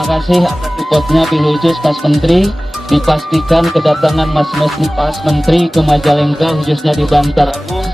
terima kasih. Atas supportnya khusus Mas Menteri dipastikan kedatangan Mas Mas Menteri ke Majalengka khususnya di Bantar Agung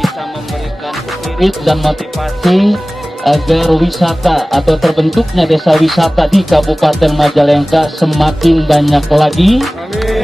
bisa memberikan spirit dan motivasi agar wisata atau terbentuknya desa wisata di Kabupaten Majalengka semakin banyak lagi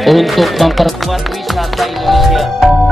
untuk memperkuat wisata Indonesia.